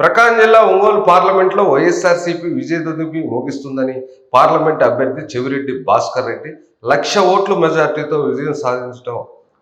ప్రకాశం జిల్లా ఒంగోలు పార్లమెంట్లో వైఎస్ఆర్సీపీ విజయదుందుబి మోగిస్తుందని పార్లమెంట్ అభ్యర్థి చెవిరెడ్డి భాస్కర్ రెడ్డి లక్ష ఓట్ల మెజార్టీతో విజయం సాధించడం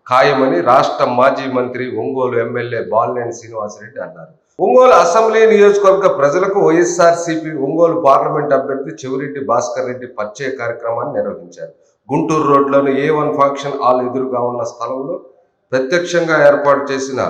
ఖాయమని రాష్ట్ర మాజీ మంత్రి ఒంగోలు ఎమ్మెల్యే బాలినేని శ్రీనివాసరెడ్డి అన్నారు. ఒంగోలు అసెంబ్లీ నియోజకవర్గ ప్రజలకు వైఎస్ఆర్సీపీ ఒంగోలు పార్లమెంట్ అభ్యర్థి చెవిరెడ్డి భాస్కర్ రెడ్డి పరిచయ కార్యక్రమాన్ని నిర్వహించారు. గుంటూరు రోడ్లోని ఏ వన్ ఫంక్షన్ హాల్ ఎదురుగా ఉన్న స్థలంలో ప్రత్యక్షంగా ఏర్పాటు చేసిన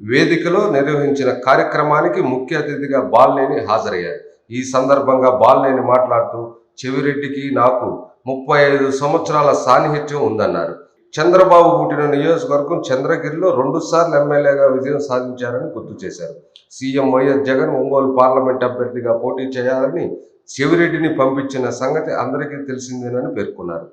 వేదికలో నిర్వహించిన కార్యక్రమానికి ముఖ్య అతిథిగా బాలినేని హాజరయ్యారు. ఈ సందర్భంగా బాలినేని మాట్లాడుతూ చెవిరెడ్డికి నాకు ముప్పై ఐదు సంవత్సరాల సాన్నిహిత్యం ఉందన్నారు. చంద్రబాబు పుట్టిన నియోజకవర్గం చంద్రగిరిలో రెండుసార్లు ఎమ్మెల్యేగా విజయం సాధించారని గుర్తు చేశారు. CM YS Jagan Ongole parliament అభ్యర్థిగా పోటీ చేయాలని చెవిరెడ్డిని పంపించిన సంగతి అందరికీ తెలిసిందేనని పేర్కొన్నారు.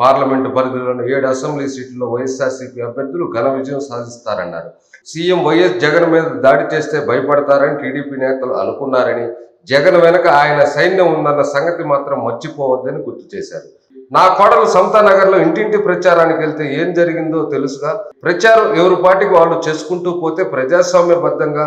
పార్లమెంటు పరిధిలోని ఏడు అసెంబ్లీ సీట్లలో వైఎస్ఆర్సీపీ అభ్యర్థులు ఘన విజయం సాధిస్తారన్నారు. సీఎం వైఎస్ జగన్ మీద దాడి చేస్తే భయపడతారని టీడీపీ నేతలు అనుకున్నారని జగన్ వెనక ఆయన సైన్యం ఉందన్న సంగతి మాత్రం మర్చిపోవద్దని గుర్తు చేశారు. నా కోడలు సమతానగర్లో ఇంటింటి ప్రచారానికి వెళ్తే ఏం జరిగిందో తెలుసుగా? ప్రచారం ఎవరి పాటికి వాళ్ళు చేసుకుంటూ పోతే ప్రజాస్వామ్యబద్ధంగా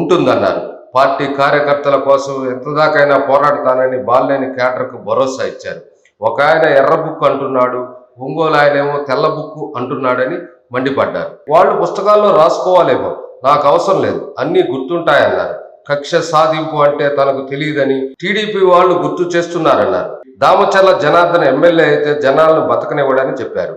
ఉంటుందన్నారు. పార్టీ కార్యకర్తల కోసం ఎంతదాకైనా పోరాడతానని బాలినేని కేటర్కు భరోసా ఇచ్చారు. ఒక ఆయన ఎర్ర బుక్ అంటున్నాడు ఒంగోలు ఆయనేమో తెల్ల బుక్ అంటున్నాడని మండిపడ్డారు. వాళ్ళు పుస్తకాల్లో రాసుకోవాలేమో నాకు అవసరం లేదు అన్నీ గుర్తుంటాయన్నారు. కక్ష సాధింపు అంటే తనకు తెలియదని టీడీపీ వాళ్ళు గుర్తు చేస్తున్నారన్నారు. దామచర్ల జనార్దన్ ఎమ్మెల్యే అయితే జనాలను బతకనివ్వడని చెప్పారు.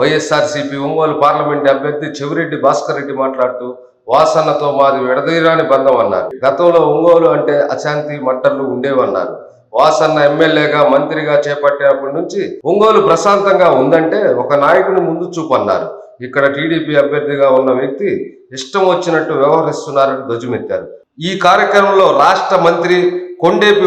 వైఎస్ఆర్సీపీ ఒంగోలు పార్లమెంట్ అభ్యర్థి చెవిరెడ్డి భాస్కర్ రెడ్డి మాట్లాడుతూ వాసనతో మాది విడదీరాని బంధం అన్నారు. గతంలో ఒంగోలు అంటే అశాంతి మంటలు ఉండేవన్నారు. వాసన్న ఎమ్మెల్యేగా మంత్రిగా చేపట్టినప్పటి నుంచి ఒంగోలు ప్రశాంతంగా ఉందంటే ఒక నాయకుని ముందు చూపన్నారు. ఇక్కడ టీడీపీ అభ్యర్థిగా ఉన్న వ్యక్తి ఇష్టం వచ్చినట్టు వ్యవహరిస్తున్నారని ధ్వజమెత్తారు. ఈ కార్యక్రమంలో రాష్ట్ర మంత్రి కొండేపి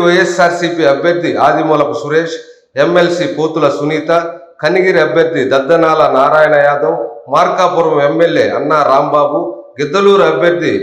వైఎస్ఆర్సీపీ అభ్యర్థి ఆదిమూలపు సురేష్ ఎమ్మెల్సీ పోతుల సునీత కనిగిరి అభ్యర్థి దద్దనాల నారాయణ యాదవ్ మార్కాపురం ఎమ్మెల్యే అన్నా రాంబాబు గిద్దలూరు అభ్యర్థి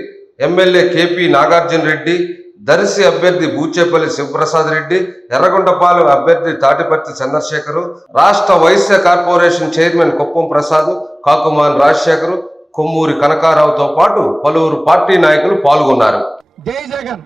ఎమ్మెల్యే కేపీ నాగార్జున రెడ్డి దర్శి అభ్యర్థి బూచేపల్లి శివప్రసాద్ రెడ్డి ఎర్రగొండపాలెం అభ్యర్థి తాటిపర్తి చంద్రశేఖరు రాష్ట్ర వైశ్య కార్పొరేషన్ చైర్మన్ కుప్పం ప్రసాద్ కాకుమాన్ రాజశేఖరు కొమ్మూరి కనకారావుతో పాటు పలువురు పార్టీ నాయకులు పాల్గొన్నారు. జై జగన్.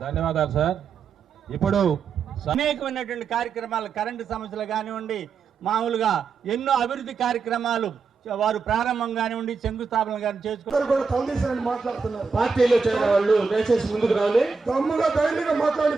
ధన్యవాదాలు సార్. ఇప్పుడు అనేకమైనటువంటి కార్యక్రమాలు కరెంటు సమస్యలు కానివ్వండి మామూలుగా ఎన్నో అభివృద్ధి కార్యక్రమాలు వారు ప్రారంభం కానివ్వండి శంకుస్థాపన కానీ చేసుకుని మాట్లాడుతున్నారు పార్టీలో చేరిన వాళ్ళు దయచేసి ముందుకు రావాలి దమ్ముగా ధైర్యంగా మాట్లాడి.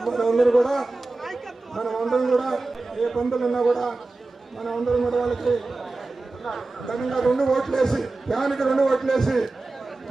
మన అందరూ కూడా మనం అందరం కూడా ఏ పందులు ఉన్నా కూడా మనం అందరం కూడా వాళ్ళకి ఘనంగా రెండు ఓట్లు వేసి ఫ్యాన్కి రెండు ఓట్లు వేసి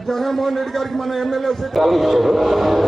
జగన్మోహన్ రెడ్డి గారికి మన ఎమ్మెల్యే సీట్.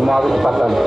మాకు పట్టాలి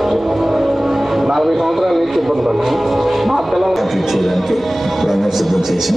నలభై సంవత్సరాల నుంచి ఇబ్బంది పడుతుంది మా పిల్లలు చేయడానికి ప్రణాళిక సిద్ధం చేసి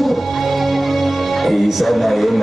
ఈసారి నా ఏం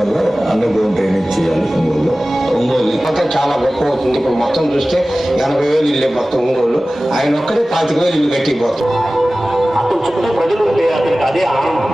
డ్రైనేజ్ చేయాలి ఒంగోలులో? ఒంగోలు. మొత్తం చాలా గొప్ప అవుతుంది. ఇప్పుడు మొత్తం చూస్తే ఎనభై వేలు ఇల్లే మొత్తం ఒంగోలు. ఆయన ఒక్కడే పాతిక వేలు ఇల్లు కట్టిపోతాం అతను చుట్టూ ప్రజలు ఉంటే అతనికి అదే ఆనందం.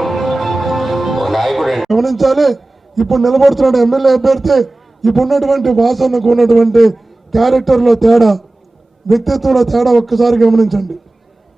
నాయకుడు గమనించాలి. ఇప్పుడు నిలబడుతున్నాడు ఎమ్మెల్యే అభ్యర్థి. ఇప్పుడు ఉన్నటువంటి వాసనకు ఉన్నటువంటి క్యారెక్టర్లో తేడా వ్యక్తిత్వంలో తేడా ఒక్కసారి గమనించండి.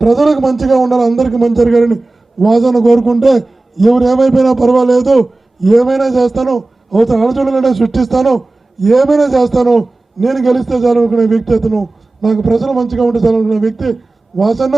ప్రజలకు మంచిగా ఉండాలి అందరికీ మంచి జరగాలని వాసన కోరుకుంటే ఎవరు ఏమైపోయినా పర్వాలేదు ఏమైనా చేస్తాను అవతల అలచడులనే సృష్టిస్తాను ఏమైనా చేస్తాను నేను గెలిస్తే చాలనుకునే వ్యక్తి అతను నాకు ప్రజలు మంచిగా ఉంటే చాలనుకునే వ్యక్తి వాసన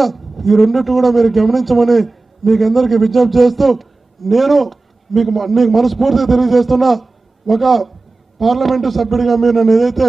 ఈ రెండింటి కూడా మీరు గమనించమని మీకు అందరికీ విజ్ఞప్తి చేస్తూ నేను మీకు మ- మీకు మనస్ఫూర్తిగా తెలియజేస్తున్నా. ఒక పార్లమెంటు సభ్యుడిగా మీరు నన్ను ఏదైతే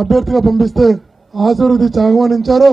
అభ్యర్థిగా పంపిస్తే ఆశీర్వదించి ఆహ్వానించారో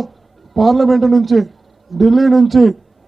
పార్లమెంటు నుంచి ఢిల్లీ నుంచి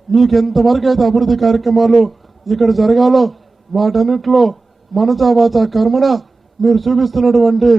మీకు ఎంతవరకు అయితే అభివృద్ధి కార్యక్రమాలు ఇక్కడ జరగాలో వాటన్నిటిలో మనసావాచ కర్మన మీరు చూపిస్తున్నటువంటి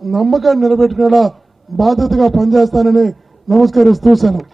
నమ్మకాన్ని నిలబెట్టుకునేలా బాధ్యతగా పనిచేస్తానని నమస్కరిస్తూ సెలవు.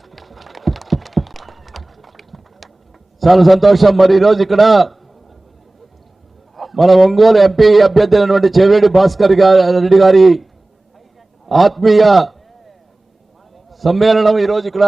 చాలా సంతోషం. మరి ఈరోజు ఇక్కడ మన ఒంగోలు ఎంపీ అభ్యర్థి అయినటువంటి చెవిరెడ్డి భాస్కర్ గారి రెడ్డి గారి ఆత్మీయ సమ్మేళనం ఈరోజు ఇక్కడ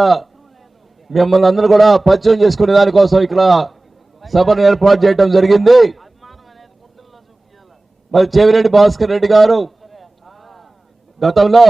మిమ్మల్ని అందరూ కూడా పరిచయం చేసుకునే దానికోసం ఇక్కడ సభను ఏర్పాటు చేయడం జరిగింది. మరి చెవిరెడ్డి భాస్కర్ రెడ్డి గారు గతంలో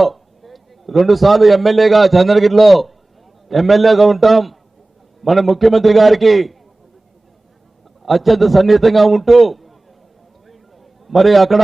రెండు సార్లు ఎమ్మెల్యేగా చంద్రగిరిలో ఎమ్మెల్యేగా ఉంటాం. మన ముఖ్యమంత్రి గారికి అత్యంత సన్నిహితంగా ఉంటూ మరి అక్కడ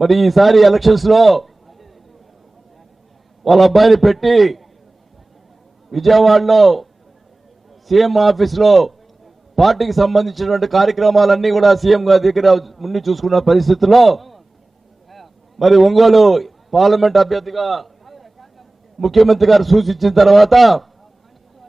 మరి ఈసారి ఎలక్షన్స్లో వాళ్ళ అబ్బాయిని పెట్టి విజయవాడలో సీఎం ఆఫీస్లో పార్టీకి సంబంధించినటువంటి కార్యక్రమాలన్నీ కూడా సీఎం గారి దగ్గర ముందు చూసుకున్న పరిస్థితుల్లో మరి ఒంగోలు పార్లమెంట్ అభ్యర్థిగా ముఖ్యమంత్రి గారు సూచించిన తర్వాత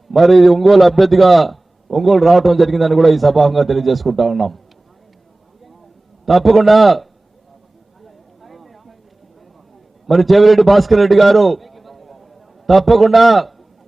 మరి ఒంగోలు అభ్యర్థిగా ఒంగోలు రావటం జరిగిందని కూడా ఈ సభాంగా తెలియజేసుకుంటా ఉన్నాం. తప్పకుండా. మరి చెవిరెడ్డి భాస్కర్ రెడ్డి గారు తప్పకుండా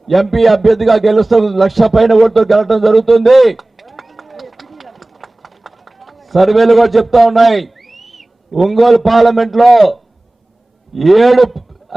ఎంపీ అభ్యర్థిగా గెలుస్తూ లక్ష పైన ఓటుతో గెలవడం జరుగుతుంది. సర్వేలు కూడా చెప్తా ఉన్నాయి. ఒంగోలు పార్లమెంట్లో ఏడు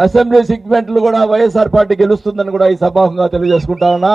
అసెంబ్లీ సెగ్మెంట్లు కూడా వైఎస్ఆర్ పార్టీ గెలుస్తుందని కూడా ఈ సభాముఖంగా తెలియజేసుకుంటా ఉన్నా.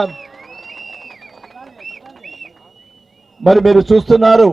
మరి మీరు చూస్తున్నారు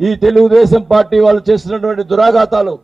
ఈ తెలుగుదేశం పార్టీ వాళ్ళు చేసినటువంటి దురాఘాతాలు.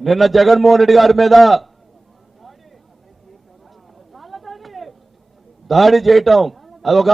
నిన్న జగన్మోహన్ రెడ్డి గారి మీద దాడి చేయటం అదొక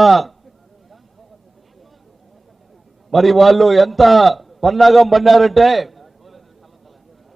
మరి వాళ్ళు ఎంత పన్నాగం పన్నారంటే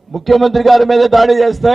ముఖ్యమంత్రి గారి మీద దాడి చేస్తే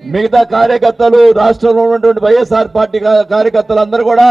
మిగతా కార్యకర్తలు రాష్ట్రంలో ఉన్నటువంటి వైఎస్ఆర్ పార్టీ కార్యకర్తలు అందరూ కూడా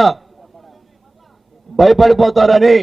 భయపడిపోతారని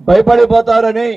భయపడిపోతారని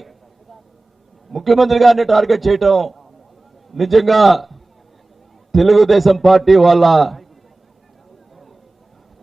ముఖ్యమంత్రి గారిని టార్గెట్ చేయటం నిజంగా తెలుగుదేశం పార్టీ వాళ్ళ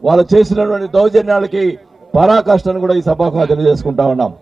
వాళ్ళు చేసినటువంటి దౌర్జన్యాలకి పరాకాష్ఠను కూడా ఈ సభకు తెలియజేసుకుంటా ఉన్నాం.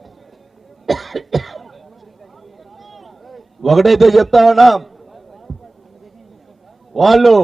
ఒకటైతే చెప్తా ఉన్నాం వాళ్ళు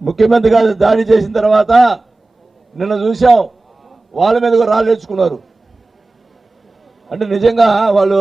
ముఖ్యమంత్రి గారు దాడి చేసిన తర్వాత నిన్న చూసాం వాళ్ళ మీద కూడా రాళ్ళు తెచ్చుకున్నారు అంటే నిజంగా వాళ్ళు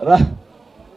రా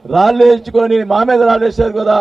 రాళ్ళు వేయించుకొని మా మీద రాళ్ళు వేసారు కదా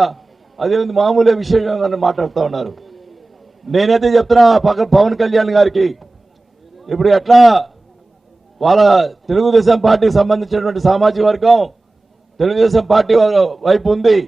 అదేంది మామూలే విషయం మాట్లాడుతూ ఉన్నారు. నేనైతే చెప్తున్నా పక్క పవన్ కళ్యాణ్ గారికి ఇప్పుడు ఎట్లా వాళ్ళ తెలుగుదేశం పార్టీకి సంబంధించినటువంటి సామాజిక వర్గం తెలుగుదేశం పార్టీ వై- వైపు ఉంది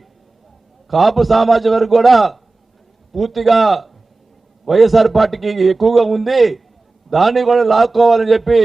కాపు సామాజిక వర్గం కూడా పూర్తిగా వైఎస్ఆర్ పార్టీకి ఎక్కువగా ఉంది దాన్ని కూడా లాక్కోవాలని చెప్పి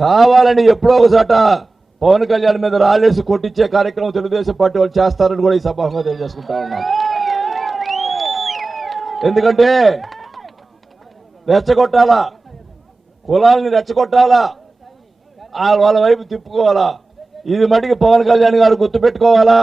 కావాలని ఎప్పుడో ఒకసాట పవన్ కళ్యాణ్ మీద రాలేసి కొట్టించే కార్యక్రమం తెలుగుదేశం పార్టీ వాళ్ళు చేస్తారని కూడా ఈ సభాగా తెలియజేసుకుంటా ఉన్నాం. ఎందుకంటే రెచ్చగొట్టాలా? కులాలని రెచ్చగొట్టాలా? వాళ్ళ వైపు తిప్పుకోవాలా? ఇది మటుకి పవన్ కళ్యాణ్ గారు గుర్తుపెట్టుకోవాలా?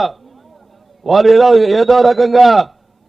వాళ్ళు ఏదో ఏదో రకంగా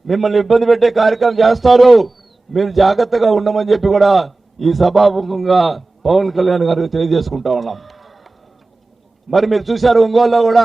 మిమ్మల్ని ఇబ్బంది పెట్టే కార్యక్రమం చేస్తారు. మీరు జాగ్రత్తగా ఉండమని చెప్పి కూడా ఈ సభాముఖంగా పవన్ కళ్యాణ్ గారికి తెలియజేసుకుంటా ఉన్నాం. మరి మీరు చూశారు ఒంగోలులో కూడా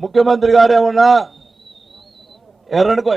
ముఖ్యమంత్రి గారు ఏమన్నా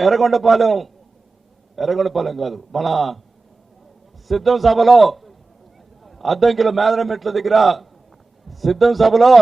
ఎర్రగొండపాలెం ఎర్రగొండపాలెం కాదు మన సిద్ధం సభలో అద్దంకిలో మేదనమెట్ల దగ్గర సిద్ధం సభలో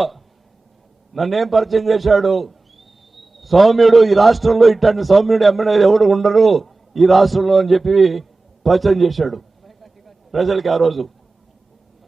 నన్నేం పరిచయం చేశాడు? సౌమ్యుడు ఈ రాష్ట్రంలో ఇట్లాంటి సౌమ్యుడు ఎమ్మెల్యే ఎవడు ఉండరు ఈ రాష్ట్రంలో అని చెప్పి పరిచయం చేశాడు. ప్రజలకి ఆ రోజు.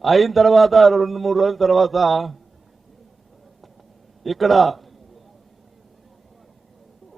అయిన తర్వాత రెండు మూడు రోజుల తర్వాత ఇక్కడ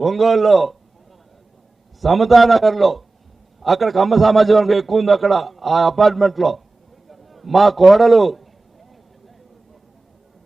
ఒంగోలులో సమతానగర్లో అక్కడ కమ్మ సామాజిక వర్గం ఎక్కువ ఉంది అక్కడ ఆ అపార్ట్మెంట్లో. మా కోడలు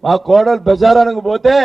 మా కోడలు ప్రచారానికి పోతే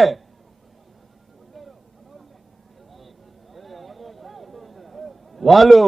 వాళ్ళు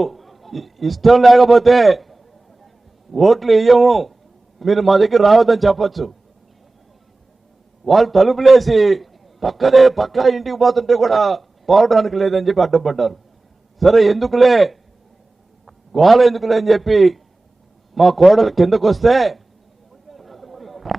ఇష్టం లేకపోతే ఓట్లు ఇయ్యము. మీరు మా దగ్గర రావద్దని చెప్పచ్చు. వాళ్ళు తలుపులేసి పక్కదే పక్క ఇంటికి పోతుంటే కూడా పోవడానికి లేదని చెప్పి అడ్డుపడ్డారు. సరే ఎందుకులే? గోల ఎందుకులే అని చెప్పి మా కోడలు కిందకు వస్తే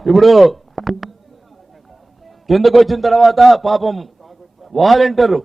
ఇప్పుడు కిందకు వచ్చిన తర్వాత పాపం వాలంటీరు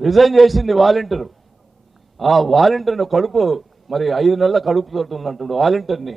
రిజైన్ చేసింది వాలంటీరు. ఆ వాలంటీర్ను కడుపు మరి ఐదు నెలల కడుపు తోడుతున్నట్టు వాలంటీర్ని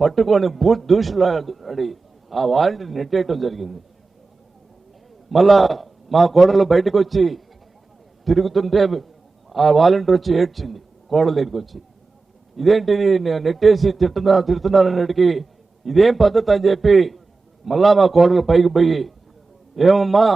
పట్టుకొని భూ దూషులు అడి ఆ వాలంటీర్ని నెట్టేయటం జరిగింది. మళ్ళా మా కోడలు బయటకు వచ్చి తిరుగుతుంటే ఆ వాలంటీర్ వచ్చి ఏడ్చింది కోడలు దగ్గరికి వచ్చి ఇదేంటిది నేను నెట్టేసి తిట్టున్నా తిడుతున్నాను ఇదేం పద్ధతి అని చెప్పి మళ్ళా మా కోడలు పైకి పోయి ఏమమ్మా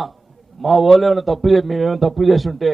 మా వాళ్ళు ఏమైనా తప్పు చే మేమేమైనా తప్పు చేసి ఉంటే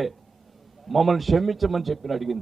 మమ్మల్ని క్షమించమని చెప్పి అడిగింది.